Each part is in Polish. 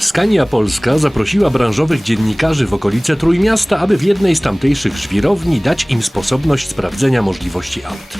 Skania Polska zaprosiła branżowych dziennikarzy w okolice Trójmiasta, aby w jednej z tamtejszych żwirowni dać im sposobność sprawdzenia możliwości aut.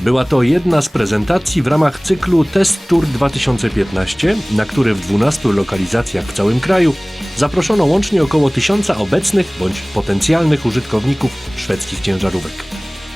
Była to jedna z prezentacji w ramach cyklu Test Tour 2015, na który w 12 lokalizacjach w całym kraju zaproszono łącznie około tysiąca obecnych bądź potencjalnych użytkowników szwedzkich ciężarówek.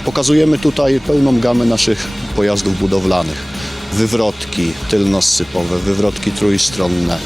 Pokazujemy tutaj pełną gamę naszych pojazdów budowlanych. Wywrotki tylnosypowe, wywrotki trójstronne,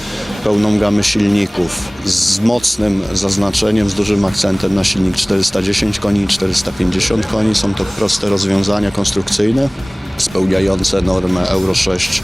pełną gamę silników z mocnym zaznaczeniem, z dużym akcentem na silnik 410 koni i 450 koni. Są to proste rozwiązania konstrukcyjne spełniające normę Euro 6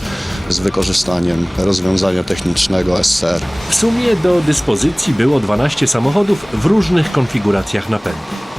z wykorzystaniem rozwiązania technicznego SCR. W sumie do dyspozycji było 12 samochodów w różnych konfiguracjach napędu.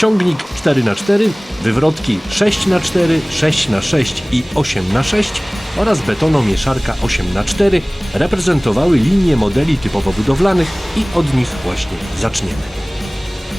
Ciągnik 4x4, wywrotki 6x4, 6x6 i 8x6 oraz betonomieszarka 8x4 reprezentowały linię modeli typowo budowlanych i od nich właśnie zaczniemy.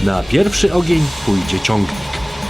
Na pierwszy ogień pójdzie ciągnik.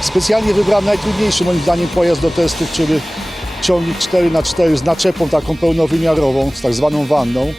Specjalnie wybrałem najtrudniejszy moim zdaniem pojazd do testów, czyli ciągnik 4x4 z naczepą taką pełnowymiarową, z tak zwaną wanną.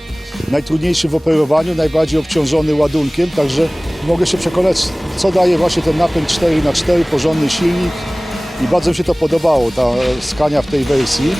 Najtrudniejszy w operowaniu, najbardziej obciążony ładunkiem, także mogę się przekonać, co daje właśnie ten napęd 4x4, porządny silnik i bardzo mi się to podobało, ta Scania w tej wersji.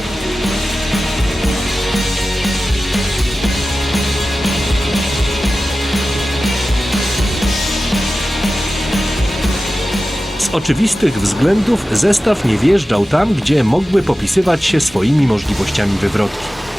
Z oczywistych względów zestaw nie wjeżdżał tam, gdzie mógłby popisywać się swoimi możliwościami wywrotki.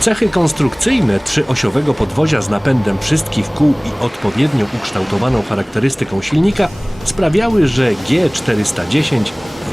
Cechy konstrukcyjne trzyosiowego podwozia z napędem wszystkich kół i odpowiednio ukształtowaną charakterystyką silnika sprawiały, że G410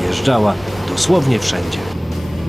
wjeżdżała dosłownie wszędzie.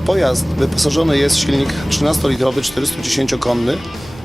Pojazd wyposażony jest w silnik 13-litrowy, 410-konny,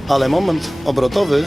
ale moment obrotowy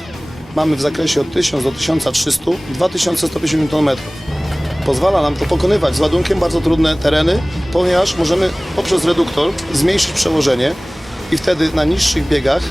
mamy w zakresie od 1000 do 1300, 2150 Nm. Pozwala nam to pokonywać z ładunkiem bardzo trudne tereny, ponieważ możemy poprzez reduktor zmniejszyć przełożenie i wtedy na niższych biegach,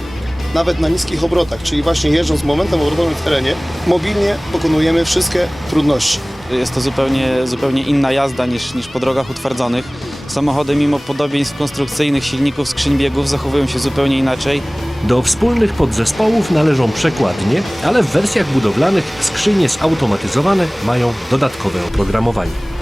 nawet na niskich obrotach, czyli właśnie jeżdżąc momentem obrotowym w terenie, mobilnie pokonujemy wszystkie trudności. Jest to zupełnie, zupełnie inna jazda niż, niż po drogach utwardzonych. Samochody mimo podobieństw konstrukcyjnych silników skrzyń biegów zachowują się zupełnie inaczej. Do wspólnych podzespołów należą przekładnie, ale w wersjach budowlanych skrzynie zautomatyzowane mają dodatkowe oprogramowanie.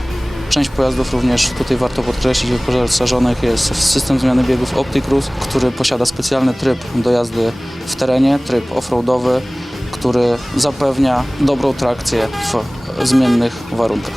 Część pojazdów również tutaj warto podkreślić wyposażonych jest w system zmiany biegów OptiCruise, który posiada specjalny tryb do jazdy w terenie, tryb offroadowy, który zapewnia dobrą trakcję w zmiennych warunkach.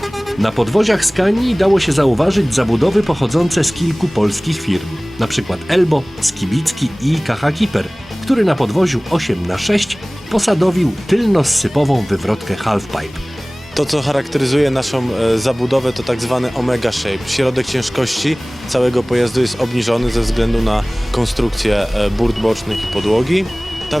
Na podwoziach Scanii dało się zauważyć zabudowy pochodzące z kilku polskich firm, np. Elbo, Skibicki i KH Kiper, który na podwoziu 8 na 6 posadowił tylnosypową wywrotkę halfpipe. To, co charakteryzuje naszą e, zabudowę, to tak zwany omega shape. Środek ciężkości całego pojazdu jest obniżony ze względu na konstrukcję e, burt bocznych i podłogi. Ta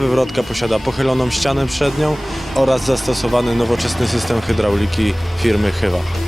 wywrotka posiada pochyloną ścianę przednią oraz zastosowany nowoczesny system hydrauliki firmy Chywa.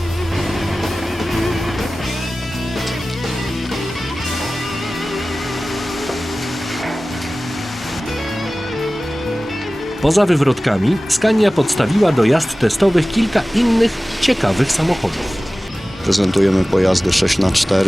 Poza wywrotkami Scania podstawiła do jazd testowych kilka innych ciekawych samochodów. Prezentujemy pojazdy 6x4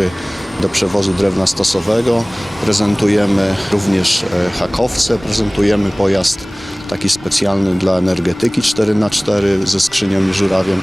do przewozu drewna stosowego, prezentujemy również e, hakowce, prezentujemy pojazd taki specjalny dla energetyki 4x4 ze skrzynią i żurawiem.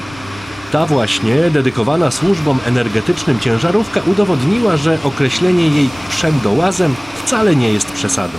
Ta właśnie, dedykowana służbom energetycznym ciężarówka udowodniła, że określenie jej przemdołazem wcale nie jest przesadą.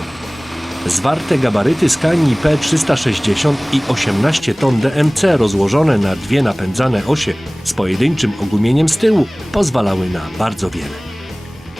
Zwarte gabaryty Scanii P360 i 18 ton DMC rozłożone na dwie napędzane osie z pojedynczym ogumieniem z tyłu pozwalały na bardzo wiele.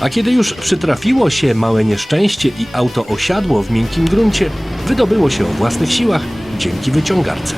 A kiedy już przytrafiło się małe nieszczęście i auto osiadło w miękkim gruncie, wydobyło się o własnych siłach dzięki wyciągarce.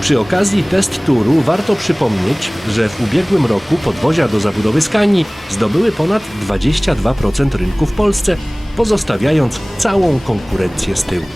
Przy okazji test turu warto przypomnieć, że w ubiegłym roku podwozia do zabudowy Skanii zdobyły ponad 22% rynku w Polsce, pozostawiając całą konkurencję z tyłu.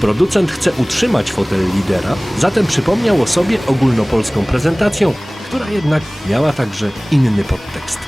Producent chce utrzymać fotel lidera, zatem przypomniał o sobie ogólnopolską prezentacją, która jednak miała także inny podtekst.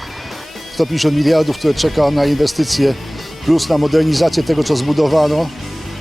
150 miliardów, które czeka na inwestycje, plus na modernizację tego, co zbudowano.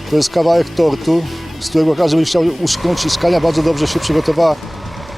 To jest kawałek tortu, z którego każdy by chciał uszknąć i Skania bardzo dobrze się przygotowała.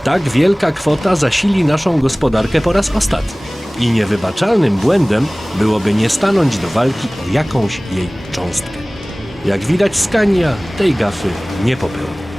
Tak wielka kwota zasili naszą gospodarkę po raz ostatni. I niewybaczalnym błędem byłoby nie stanąć do walki o jakąś jej cząstkę. Jak widać, Scania tej gafy nie popełni.